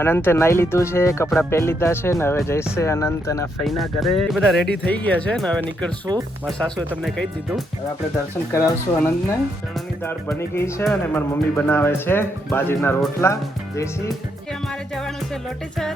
અનંતે નાઈ લીધું છે કપડાં પહેરી લીધા છે ને હવે જઈશે અનંત અને ફઈના ઘરે. એ બધા રેડી થઈ ગયા છે ને હવે નીકળશું. મારા સાસુએ તમને કહી દીધું. હવે આપણે દર્શન કરાવશું અનંતને. ચણાની દાળ બની ગઈ છે અને મારી મમ્મી બનાવે છે બાજરીના રોટલા. દેશી કે અમારે જવાનું છે લોટેસર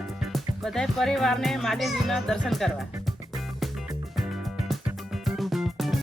બધા પરિવારને મહાદેવજીના દર્શન કરવા.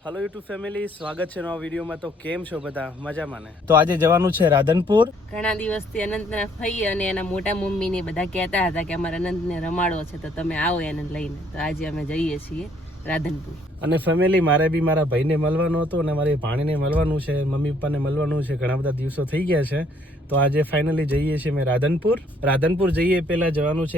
હલો યુટ્યુબ ફેમિલી સ્વાગત છે નવા વિડીયોમાં. તો કેમ છો બધા? મજામાં ને? તો આજે જવાનું છે રાધનપુર. ઘણા દિવસથી અનંતના ફઈ અને એના મોટા મમ્મીને બધા કહેતા હતા કે અમારે અનંતને રમાડવો છે, તો તમે આવો એને લઈને. તો આજે અમે જઈએ છીએ. રાધનપુર. અને ફેમિલી મારે બી મારા ભાઈને મળવાનું હતું અને મારી ભાણીને મળવાનું છે, મમ્મી પપ્પાને મળવાનું છે, ઘણા બધા દિવસો થઈ ગયા છે. તો આજે ફાઇનલી જઈએ છીએ મેં રાધનપુર. રાધનપુર જઈએ પહેલાં જવાનું છે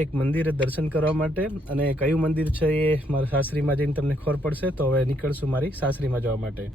એક મંદિરે દર્શન કરવા માટે. અને કયું મંદિર છે એ મારા સાસરીમાં જઈને તમને ખબર પડશે, તો હવે નીકળશું મારી સાસરીમાં જવા માટે.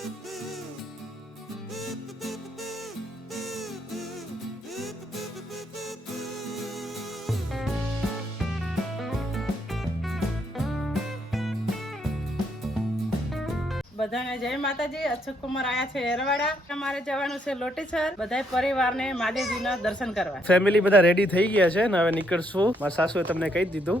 બધાને જય માતાજી અશોક કુમાર આયા છે એરવાડા. અમારે જવાનું છે લોટેસર બધા પરિવારને મહાદેવજીના દર્શન કરવા. ફેમિલી બધા રેડી થઈ ગયા છે ને હવે નીકળશું. મારા સાસુએ તમને કહી દીધું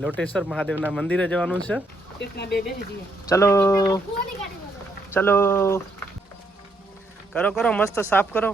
લોટેશ્વર મહાદેવના મંદિરે જવાનું છે. ચલો ચલો. કરો કરો મસ્ત સાફ કરો.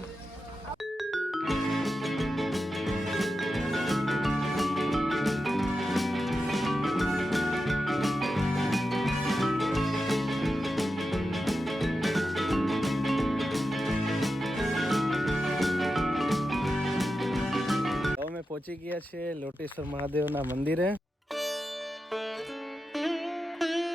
પહોંચી ગયા છે લોટેશ્વર મહાદેવના મંદિરે.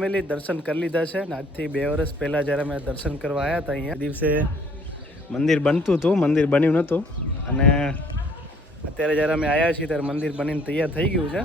ફેમિલી દર્શન કરી લીધા છે અને આજથી બે વર્ષ પહેલાં જ્યારે અમે દર્શન કરવા આવ્યા હતા અહીંયા દિવસે મંદિર બનતું હતું, મંદિર બન્યું નહોતું. અને અત્યારે જ્યારે અમે આવ્યા છીએ ત્યારે મંદિર બનીને તૈયાર થઈ ગયું છે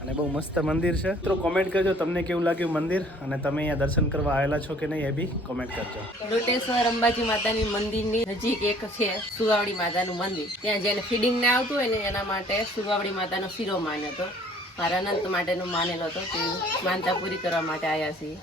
અને બહુ મસ્ત મંદિર છે. મિત્રો કોમેન્ટ કરજો, તમને કેવું લાગ્યું મંદિર અને તમે અહીંયા દર્શન કરવા આવેલા છો કે નહીં એ બી કોમેન્ટ કરજો. લોટેશ્વર અંબાજી માતાની મંદિરની નજીક એક છે સુવાવડી માતાનું મંદિર. ત્યાં જેને ફીડિંગ ના આવતું હોય ને, એના માટે સુવાવડી માતાનો શીરો માન્યો હતો. મારા અનંત માટેનો માનેલો હતો તે માનતા પૂરી કરવા માટે આવ્યા છીએ.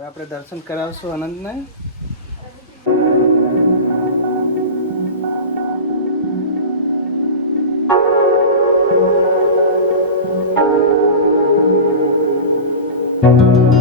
આપણે દર્શન કરાવશું આનંદને હાલ અમે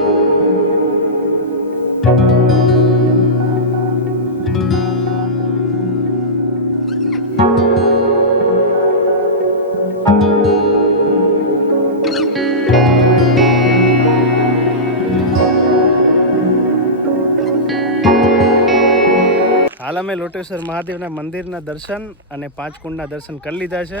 લોટેશ્વર મહાદેવના મંદિરના દર્શન અને પાંચ કુંડના દર્શન કરી લીધા છે.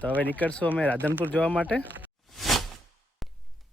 તો હવે નીકળશું અમે રાધનપુર જવા માટે.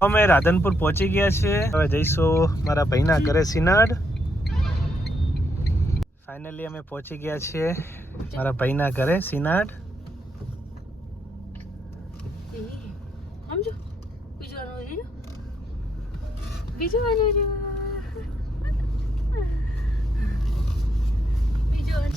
અમે રાધનપુર પહોંચી ગયા છીએ. હવે જઈશું મારા ભાઈના ઘરે સિનાડ. ફાઇનલી અમે પહોંચી ગયા છીએ મારા ભાઈના ઘરે સિનાડ. બીજું બીજું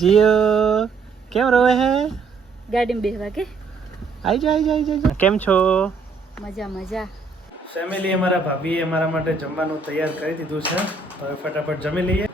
જીઓ કેમ રોવે હે? ગાડીમાં બેહવા કે આઈ જા આઈ જા આઈ જા કેમ છો? મજા મજા. ફેમિલી અમારા ભાભીએ અમારા માટે જમવાનું તૈયાર કરી દીધું છે. તો હવે ફટાફટ જમી લઈએ.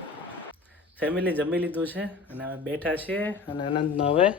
ફેમિલી જમી લીધું છે અને હવે બેઠા છીએ અને અનંતનો હવે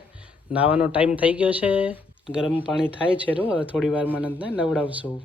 નાવાનો ટાઈમ થઈ ગયો છે. ગરમ પાણી થાય છે રો હવે થોડી વારમાં અનંતને નવડાવશું.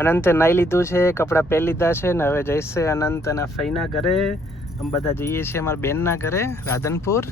અનંતે નાઈ લીધું છે કપડાં પહેરી લીધા છે ને હવે જઈશે અનંત અને ફઈના ઘરે. અમે બધા જઈએ છીએ અમારા બેનના ઘરે રાધનપુર.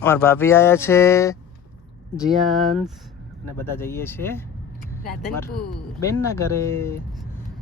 અમારા ભાભી આવ્યા છે જીયાન્સ અને બધા જઈએ છીએ. બેનના ઘરે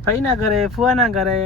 ફઈના ઘરે ફુવાના ઘરે.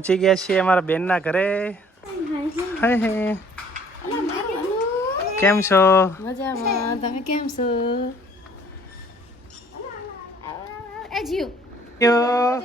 પછી ગયા છીએ અમારા બેનના ઘરે. કેમ છો? મજામાં. તમે કેમ છો? કયો?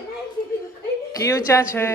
કયું ચા છે?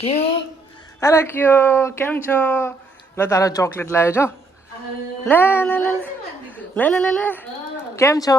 કયું? અરે કયો? કેમ છો? લે તારો ચોકલેટ લાવ્યો છો લે લે લે લે. લે લે લે કેમ છો?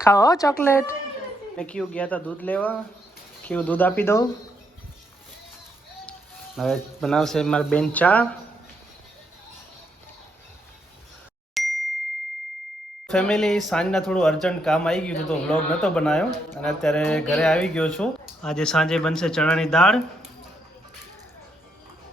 ખાઓ ચોકલેટ. મેં કયું ગયા હતા દૂધ લેવા? કયું દૂધ આપી દઉં? હવે બનાવશે મારી બેન ચા. ફેમિલી સાંજના થોડું અર્જન્ટ કામ આવી ગયું હતું બ્લોગ નહોતો બનાવ્યો અને અત્યારે ઘરે આવી ગયો છું. આજે સાંજે બનશે ચણાની દાળ.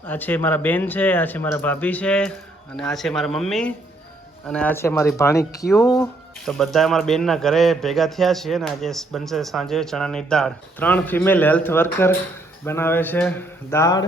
આ છે મારા બેન છે, આ છે મારા ભાભી છે, અને આ છે મારા મમ્મી. અને આ છે મારી ભાણી ક્યુ. તો બધા મારા બેનના ઘરે ભેગા થયા છીએ અને આજે બનશે સાંજે ચણાની દાળ. ત્રણ ફિમેલ હેલ્થ વર્કર બનાવે છે દાળ.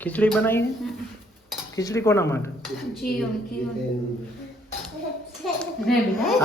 ખીચડી બનાવી ખીચડી કોના માટે?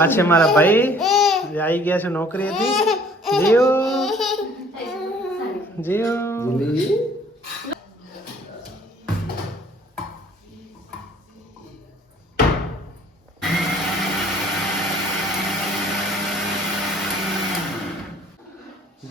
આ છે મારા ભાઈ. જે આવી ગયા છે નોકરી હતી જીઓ. જીઓ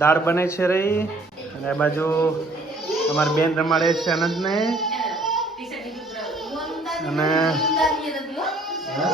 દાળ બને છે રહી. અને આ બાજુ અમારી બેન રમાડે છે અનંતને અને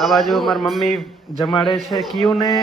આ બાજુ અમારી મમ્મી જમાડે છે કિયુને.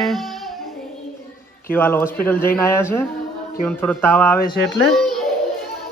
કિયુ હાલ હોસ્પિટલ જઈને આવ્યા છે. કિયુને થોડો તાવ આવે છે એટલે.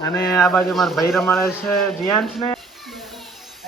અને આ બાજુ મારા ભાઈ રમાડે છે જીયાંશને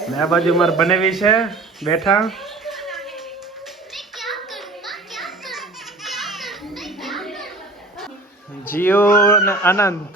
ને આ બાજુ મારે બનેવી છે બેઠા. જીઓ અને અનંત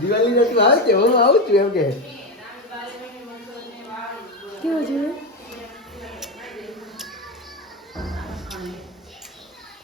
દિવાળી નો તું આવે છે હું આવું છું એમ કે.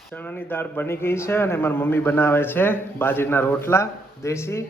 ચણાની દાળ બની ગઈ છે અને મારી મમ્મી બનાવે છે બાજરીના રોટલા દેશી.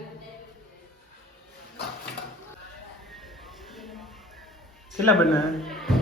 કેટલા બનાવે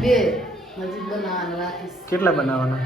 બે. હજી બનાવવાનું રાખીશ. કેટલા બનાવવાના?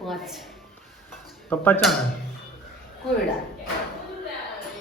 પાંચ. પપ્પા ચણા? કોયડા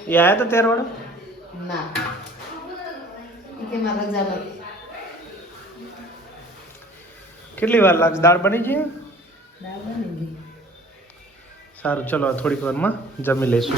એ આયા તો તેર વાળા ના કે મારા રજા નથી કેટલી વાર લાગશે? દાળ બની ગઈ? દાળ બની ગઈ. સારું ચલો થોડીક વારમાં જમી લઈશું.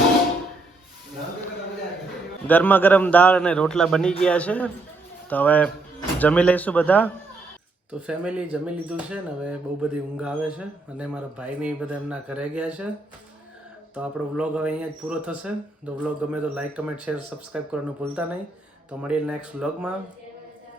ગરમા ગરમ દાળ અને રોટલા બની ગયા છે. તો હવે જમી લઈશું બધા. તો ફેમિલી જમી લીધું છે ને હવે બહુ બધી ઊંઘ આવે છે અને મારા ભાઈને બધા એમના ઘરે ગયા છે. તો આપણો વ્લોગ હવે અહીંયા જ પૂરો થશે. તો વ્લોગ ગમે તો લાઈક કમેન્ટ શેર સબસ્ક્રાઈબ કરવાનું ભૂલતા નહીં. તો મળીએ નેક્સ્ટ વ્લોગમાં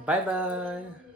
બાય બાય